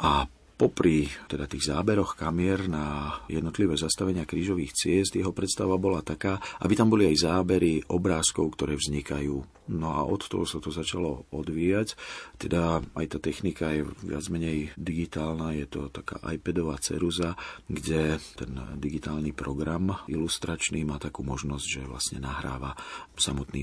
a Popri teda tých záberoch kamier na jednotlivé zastavenia krížových ciest jeho predstava bola taká, aby tam boli aj zábery obrázkov, ktoré vznikajú. No a od toho sa to začalo odvíjať. Teda aj tá technika je viac menej digitálna, je to taká iPadová ceruza, kde ten digitálny program ilustračný má takú možnosť, že vlastne nahráva samotný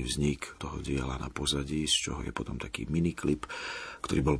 vznik toho diela na pozadí, z čoho je potom taký miniklip, ktorý bol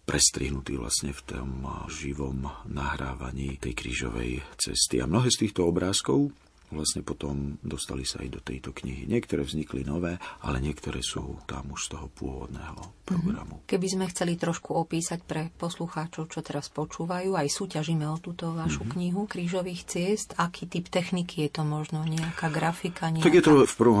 prestrihnutý vlastne v tom živom nahrávaní tej krížovej cesty. A mnohé z týchto obrázkov vlastne potom dostali sa aj do tejto knihy. Niektoré vznikli nové, ale niektoré sú tam už z toho pôvodného programu. Keby sme chceli trošku opísať pre poslucháčov, čo teraz počúvajú, aj súťažíme o túto vašu mm-hmm. knihu Krížových ciest, aký typ techniky je to možno, nejaká grafika? Nejaká... Tak je to v prvom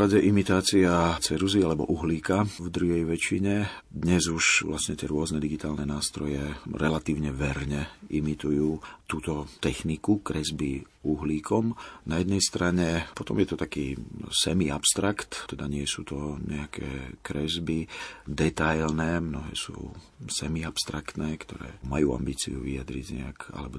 rade imitácia ceruzy alebo uhlíka v druhej väčšine. Dnes už vlastne tie rôzne digitálne nástroje relatívne verne imitujú túto techniku kresby uhlíkom. Na jednej strane potom je to taký semi-abstrakt, teda nie sú to nejaké kresby detailné, mnohé sú semi-abstraktné, ktoré majú ambíciu vyjadriť nejak alebo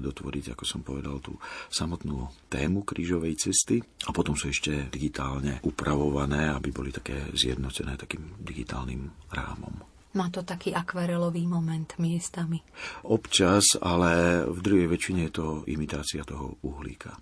dotvoriť, ako som povedal, tú samotnú tému krížovej cesty. A potom sú ešte digitálne upravované, aby boli také zjednotené takým digitálnym rámom. Má to taký akvarelový moment miestami. Občas, ale v druhej väčšine je to imitácia toho uhlíka.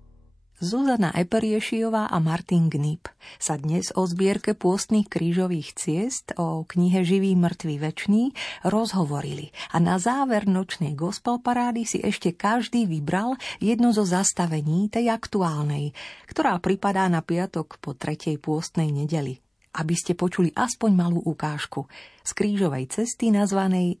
Zuzana Eperiešiová a Martin Gnip sa dnes o zbierke pôstnych krížových ciest o knihe Živý, mŕtvý, večný rozhovorili. A na záver nočnej gospel parády si ešte každý vybral jedno zo zastavení tej aktuálnej, ktorá pripadá na piatok po tretej pôstnej nedeli aby ste počuli aspoň malú ukážku z krížovej cesty nazvanej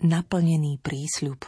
Naplnený prísľub.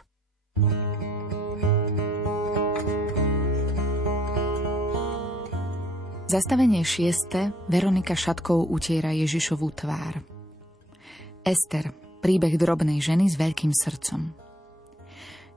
thank you Zastavenie šieste Veronika šatkou utiera Ježišovú tvár. Ester, príbeh drobnej ženy s veľkým srdcom.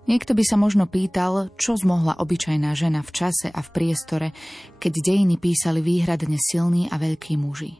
Niekto by sa možno pýtal, čo zmohla obyčajná žena v čase a v priestore, keď dejiny písali výhradne silní a veľkí muži.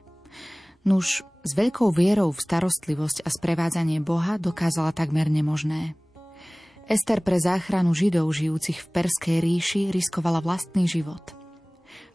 Nuž, s veľkou vierou v starostlivosť a sprevádzanie Boha dokázala takmer nemožné. Ester pre záchranu Židov žijúcich v Perskej ríši riskovala vlastný život –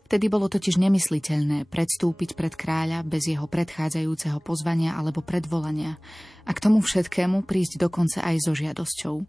Vtedy bolo totiž nemysliteľné predstúpiť pred kráľa bez jeho predchádzajúceho pozvania alebo predvolania a k tomu všetkému prísť dokonca aj so žiadosťou.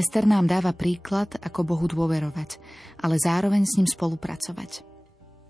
Ester nám dáva príklad, ako Bohu dôverovať, ale zároveň s ním spolupracovať.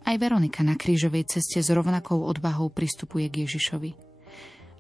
Aj Veronika na krížovej ceste s rovnakou odvahou pristupuje k Ježišovi.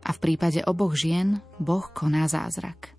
A v prípade oboch žien Boh koná zázrak.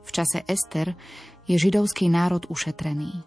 V čase Ester je židovský národ ušetrený,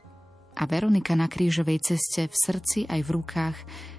a Veronika na krížovej ceste v srdci aj v rukách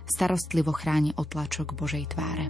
starostlivo chráni otlačok Božej tváre.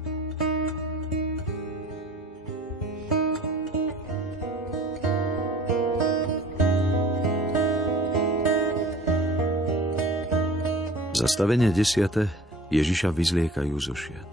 Zastavenie desiate Ježiša vyzliekajú zo šiat.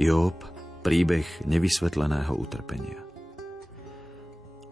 Job, príbeh nevysvetleného utrpenia.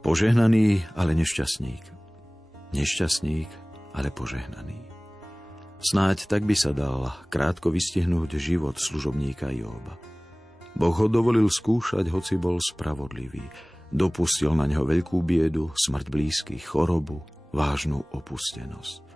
Požehnaný, ale nešťastník. Nešťastník, ale požehnaný. Snáď tak by sa dal krátko vystihnúť život služobníka Jóba. Boh ho dovolil skúšať, hoci bol spravodlivý. Dopustil na neho veľkú biedu, smrť blízkych, chorobu, vážnu opustenosť.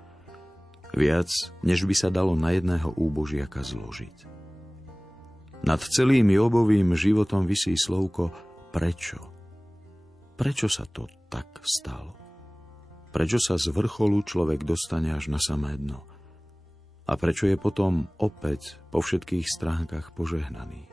Viac, než by sa dalo na jedného úbožiaka zložiť. Nad celým Jobovým životom vysí slovko prečo. Prečo sa to tak stalo? Prečo sa z vrcholu človek dostane až na samé dno? A prečo je potom opäť po všetkých stránkach požehnaný?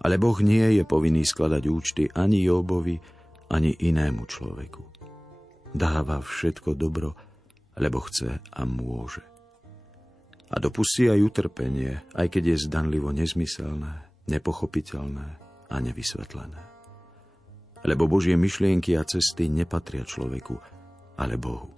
Ale Boh nie je povinný skladať účty ani Jobovi, ani inému človeku. Dáva všetko dobro, lebo chce a môže. A dopustí aj utrpenie, aj keď je zdanlivo nezmyselné, nepochopiteľné a nevysvetlené lebo Božie myšlienky a cesty nepatria človeku, ale Bohu.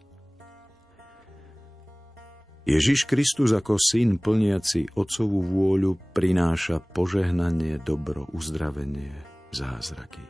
Ježiš Kristus ako syn plniaci Otcovú vôľu prináša požehnanie, dobro, uzdravenie, zázraky.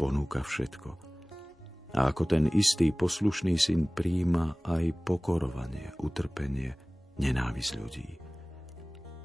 Ponúka všetko. A ako ten istý poslušný syn príjma aj pokorovanie, utrpenie, nenávisť ľudí.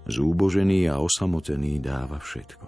Zúbožený a osamotený dáva všetko.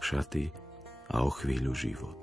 Šaty, a o chvíľu život.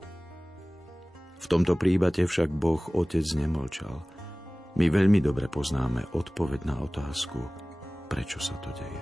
V tomto príbate však Boh Otec nemlčal. My veľmi dobre poznáme odpoveď na otázku, prečo sa to deje.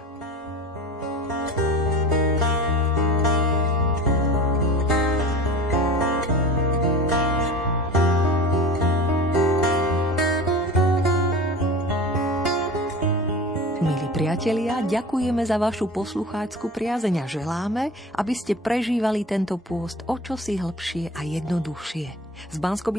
Priatelia, ďakujeme za vašu poslucháčskú priazeň a želáme, aby ste prežívali tento pôst o čosi hlbšie a jednoduchšie. Z bansko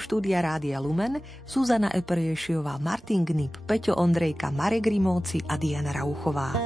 štúdia Rádia Lumen Zuzana Eperiešiová, Martin Gnip, Peťo Ondrejka, Marek Grimovci a Diana Rauchová.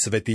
Svetý